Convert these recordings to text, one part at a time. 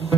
I've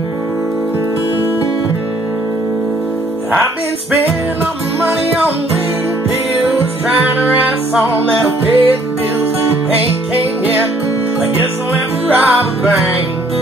been spending all my money on weed pills, trying to write a song that'll pay the bills. Ain't came yet. I guess I'll have to rob a bank.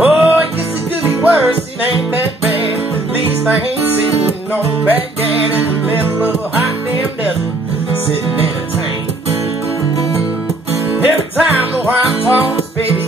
Oh, I guess it could be worse. It ain't that bad. At least I ain't sitting in no Baghdad in the middle of a hot damn desert, sitting in a tank. Every time the white talks, baby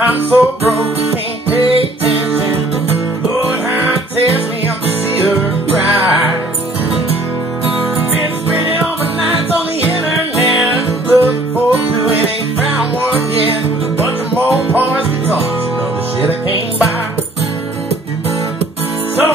I'm so broke, can't pay attention. Lord, how it tells me I'm to see her cry. Been spending all my nights on the internet, looking for a clue and ain't found one yet. A bunch of more parts, guitars, you know the shit I can't buy. So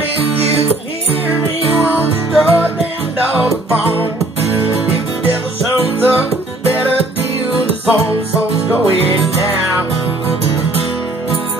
if you can hear me, won't you a damn dog a bone? If the devil shows up, better deal the soul, soul's going down.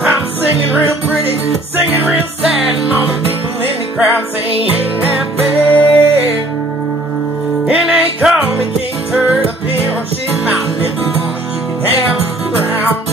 I'm singing real pretty, singing real sad, and all the people in the crowd say ain't happy. And they call me King Turd up here on Shit Mountain. If you want you can have the crown.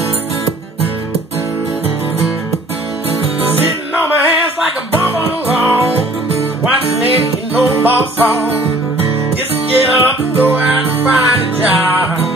Sitting on my hands like a bump on a lawn, watching it, know, boss home. Just get up and go out and find a job.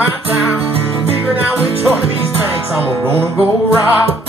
My time. Figuring out which one of these banks I'm gonna go rob.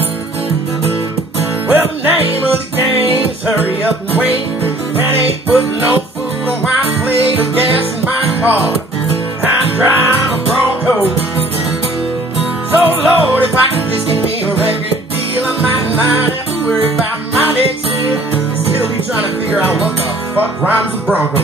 Well, the name of the game is hurry up and wait. That ain't putting no food on my plate or gas in my car. I'm driving a Bronco. So, Lord, if I could just get me a record deal, I might not have to worry about my next year. Still be trying to figure out what the fuck rhymes with Bronco.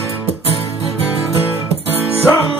Someone,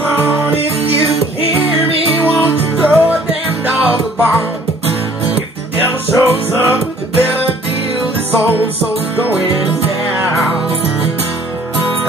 If the devil shows up a better deal, this old soul's going down.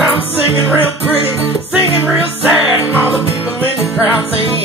I'm singing real pretty, singing real sad, and all the people in the crowd say he